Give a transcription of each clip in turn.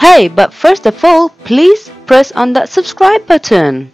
Hey, but first of all, please press on that subscribe button.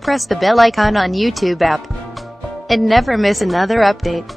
Press the bell icon on YouTube app and never miss another update.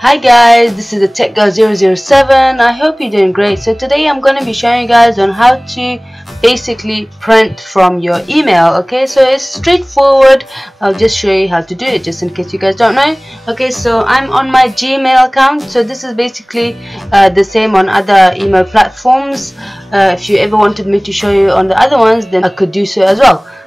Hi guys, this is the Tech Girl 007. I hope you're doing great. So today I'm going to be showing you guys on how to basically print from your email okay? So it's straightforward. I'll just show you how to do it just in case you guys don't know. Okay so I'm on my Gmail account. So this is basically uh, the same on other email platforms. Uh, if you ever wanted me to show you on the other ones then I could do so as well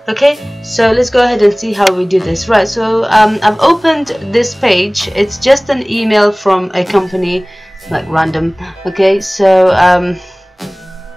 okay? So let's go ahead and see how we do this. Right so um, I've opened this page. It's just an email from a company like random okay? So um,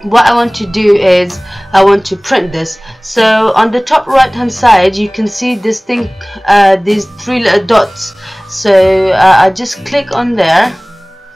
what I want to do is I want to print this. So on the top right hand side you can see this thing uh, these three little dots. So uh, I just click on there.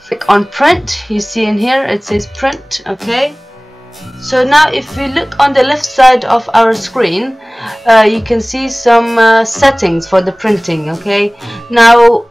Click on print. You see in here it says print okay? So now if we look on the left side of our screen uh, you can see some uh, settings for the printing okay? Now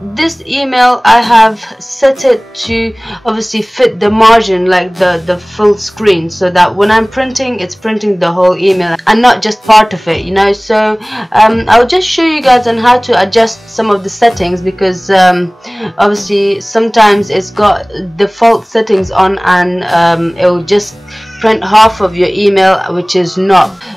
this email I have set it to obviously fit the margin like the the full screen so that when I'm printing it's printing the whole email and not just part of it you know? So um, I'll just show you guys on how to adjust some of the settings because um, obviously sometimes it's got default settings on and um, it will just print half of your email which is not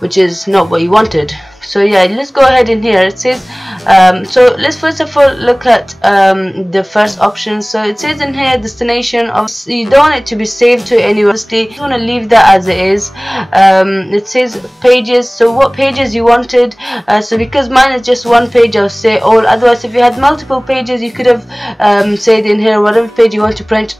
which is not what you wanted so yeah let's go ahead in here. It says um, so let's first of all look at um, the first option. So it says in here destination of you don't want it to be saved to anywhere obviously you want to leave that as it is. Um, it says pages. So what pages you wanted? Uh, so because mine is just one page I'll say all. Otherwise if you had multiple pages you could have um, said in here whatever page you want to print.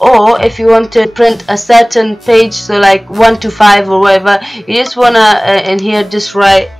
Or if you want to print a certain page so like 1 to 5 or whatever you just want to uh, in here just write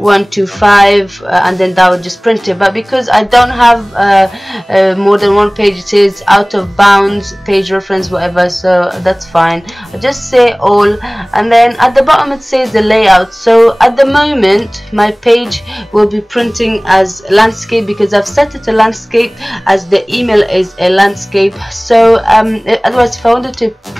one to five uh, and then that would just print it. But because I don't have uh, uh, more than one page it says out of bounds page reference whatever so that's fine. I just say all and then at the bottom it says the layout. So at the moment my page will be printing as landscape because I've set it to landscape as the email is a landscape. So um, otherwise if I wanted to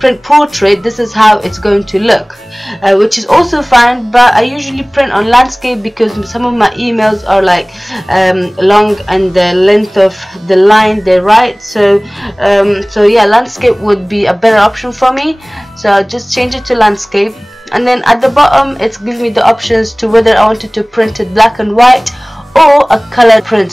print portrait this is how it's going to look uh, which is also fine but I usually print on landscape because some of my emails are like um, long and the length of the line they write so um, so yeah landscape would be a better option for me so I'll just change it to landscape. And then at the bottom it's giving me the options to whether I wanted to print it black and white or a color print.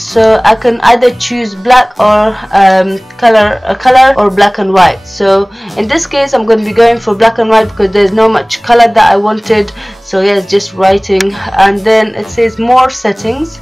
So I can either choose black or um, color a color or black and white. So in this case I'm going to be going for black and white because there's no much color that I wanted. So yeah it's just writing. And then it says more settings.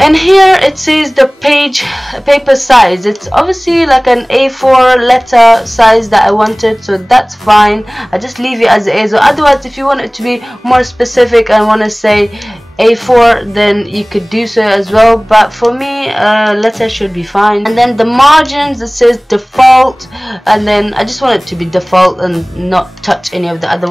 And here it says the page paper size. It's obviously like an A4 letter size that I wanted so that's fine. I just leave it as it is. Or otherwise if you want it to be more specific I want to say a4 then you could do so as well. But for me uh, letter should be fine. And then the margins it says default. And then I just want it to be default and not touch any of the other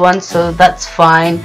ones so that's fine.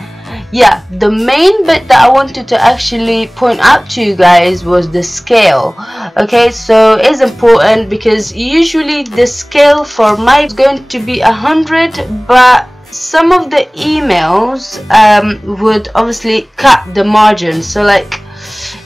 Yeah the main bit that I wanted to actually point out to you guys was the scale. Okay so it's important because usually the scale for my is going to be a hundred but some of the emails um, would obviously cut the margin. So like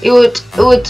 it would it would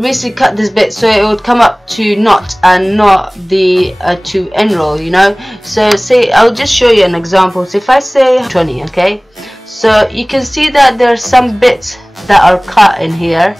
basically cut this bit so it would come up to not and not the uh, to enroll you know? So say I'll just show you an example. So if I say 20 okay? So you can see that there are some bits that are cut in here.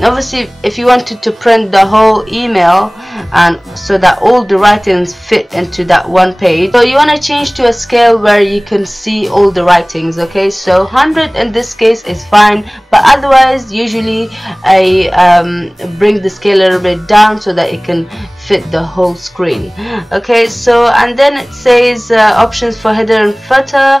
Obviously if you wanted to print the whole email and so that all the writings fit into that one page. So you want to change to a scale where you can see all the writings okay? So 100 in this case is fine but otherwise usually I um, bring the scale a little bit down so that it can fit the whole screen okay? So and then it says uh, options for header and footer.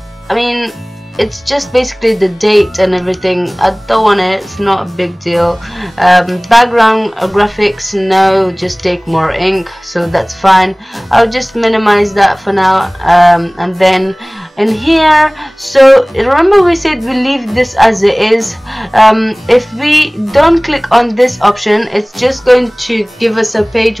I mean it's just basically the date and everything. I don't want it. It's not a big deal. Um, background graphics no just take more ink so that's fine. I'll just minimize that for now um, and then in here so remember we said we leave this as it is. Um, if we don't click on this option it's just going to give us a page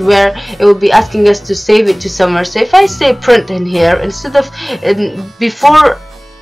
where it will be asking us to save it to somewhere. So if I say print in here instead of in, before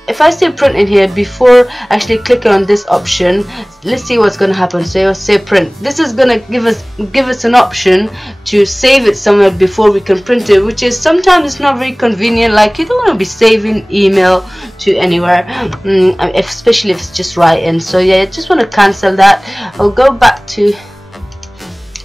if I say print in here before actually clicking on this option let's see what's gonna happen. So say print. This is gonna give us give us an option to save it somewhere before we can print it which is sometimes it's not very convenient. Like you don't want to be saving email to anywhere mm, especially if it's just writing. So yeah I just want to cancel that. I'll go back to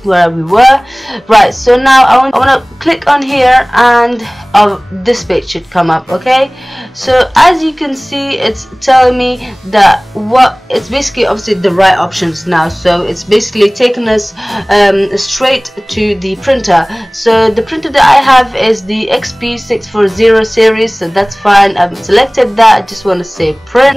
where we were. Right so now I want, I want to click on here and uh, this page should come up okay? So as you can see it's telling me that what it's basically obviously the right options now. So it's basically taking us um, straight to the printer. So the printer that I have is the XP640 series so that's fine. I've selected that. I just want to say print.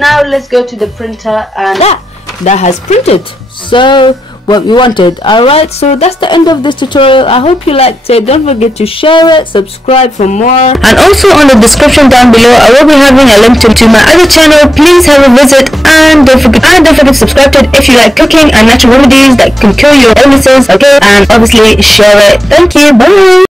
Now let's go to the printer and that that has printed. So what we wanted. Alright so that's the end of this tutorial. I hope you liked it. Don't forget to share it subscribe for more. And also on the description down below i will be having a link to, to my other channel. Please have a visit and don't forget and don't forget to subscribe to it if you like cooking and natural remedies that can cure your illnesses okay? And obviously share it. Thank you. Bye